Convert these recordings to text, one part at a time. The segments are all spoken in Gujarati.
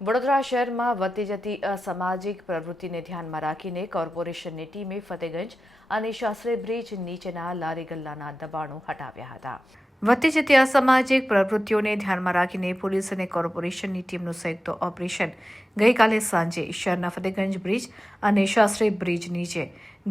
વડોદરા શહેરમાં વધતી જતી અસામાજિક પ્રવૃત્તિને ધ્યાનમાં રાખીને કોર્પોરેશનની ટીમે ફતેગંજ અને શાસ્ત્રી બ્રિજ નીચેના લારી ગલ્લાના દબાણો હટાવ્યા હતા. વધતી જતી અસામાજિક પ્રવૃત્તિઓને ધ્યાનમાં રાખીને પોલીસ અને કોર્પોરેશનની ટીમનું સંયુક્ત ઓપરેશન ગઈકાલે સાંજે શહેરના ફતેગંજ બ્રિજ અને શાસ્ત્રી બ્રિજ નીચે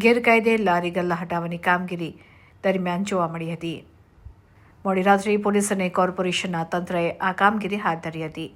ગેરકાયદે લારી ગલ્લા હટાવવાની કામગીરી દરમિયાન જોવા મળી હતી. મોડી રાત્રે પોલીસ અને કોર્પોરેશનના તંત્રએ આ કામગીરી હાથ ધરી હતી.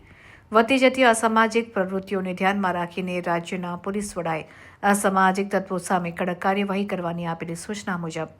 વધતી જતી અસામાજિક પ્રવૃત્તિઓને ધ્યાનમાં રાખીને રાજ્યના પોલીસ વડાએ અસામાજિક તત્વો સામે કડક કાર્યવાહી કરવાની આપેલી સૂચના મુજબ.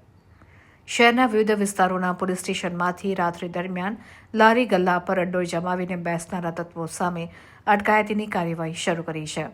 શહેરના વિવિધ વિસ્તારોના પોલીસ સ્ટેશનમાંથી રાત્રિ દરમિયાન લારી ગલ્લા પર અડ્ડો જમાવીને બેસનારા તત્વો સામે અટકાયતીની કાર્યવાહી શરૂ કરી છે.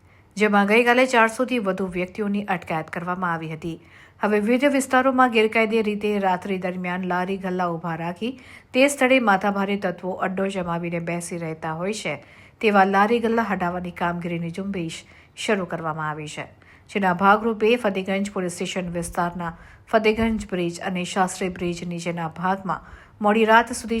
જેમાં ગઈકાલે ચારસોથી વધુ વ્યક્તિઓની અટકાયત કરવામાં આવી હતી. હવે વિવિધ વિસ્તારોમાં ગેરકાયદે રીતે રાત્રિ દરમિયાન લારી ગલ્લા ઊભા રાખી તે સ્થળે માથાભારે તત્વો અડ્ડો જમાવીને બેસી રહેતા હોય છે. તેવા લારી ગલ્લા હટાવવાની કામગીરીની ઝુંબેશ શરૂ કરવામાં આવી છે. જેના ભાગરૂપે ફતેગંજ પોલીસ સ્ટેશન વિસ્તારના ફતેગંજ બ્રિજ અને શાસ્ત્રી બ્રિજ નીચેના ભાગમાં મોડી રાત સુધી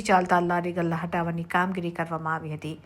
ચાલતા લારી ગલ્લા હટાવવાની કામગીરી કરવામાં આવી હતી.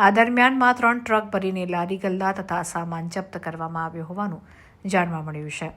આ દરમિયાનમાં ત્રણ ટ્રક ભરીને લારી ગલ્લા તથા સામાન જપ્ત કરવામાં આવ્યો હોવાનું જાણવા મળ્યું છે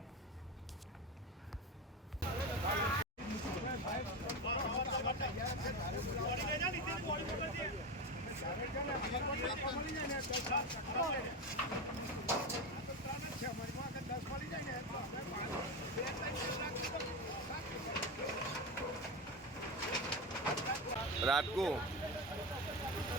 रात को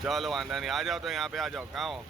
चलो वांदा नहीं आ जाओ तो यहाँ पे आ जाओ कहाँ हो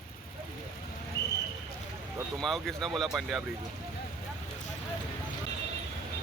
तो तुम्हारा किसने बोला पंड्या ब्रिज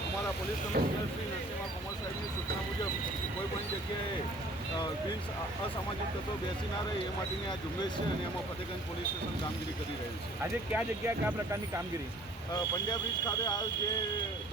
અમારા પોલીસ કમિશનર શ્રી નરસિંહા કમલ સાહેબની સૂચના મુજબ કોઈ પણ જગ્યાએ અ, બિન અસામાજિક તત્વો બેસી ના રહે એ માટેની આ ઝુંબેશ છે અને એમાં ફતેગંજ પોલીસ સ્ટેશન કામગીરી કરી રહ્યું છે આજે કયા જગ્યા કયા પ્રકારની કામગીરી અ, પંડ્યા બ્રિજ ખાતે હાલ જે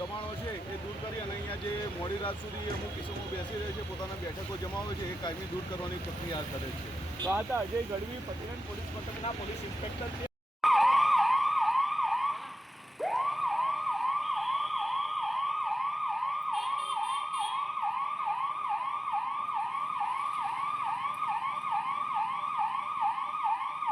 દબાણો છે એ દૂર કરી અને અહીંયા જે મોડી રાત સુધી અમુક કિસ્સામાં બેસી રહે છે, પોતાના બેઠકો જમાવે છે, એ કાયમી દૂર કરવાની પ્રક્રિયા કરે છે. તો આ હતા અજય ગઢવી ફતેગંજ પોલીસ મથકના પોલીસ ઇન્સ્પેક્ટર છે.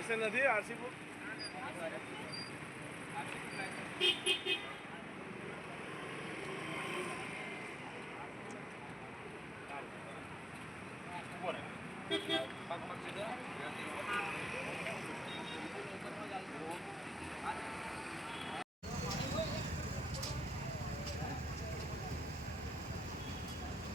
લાયસન્સ નથી RC book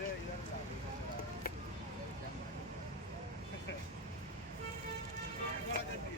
Yeah, you don't know.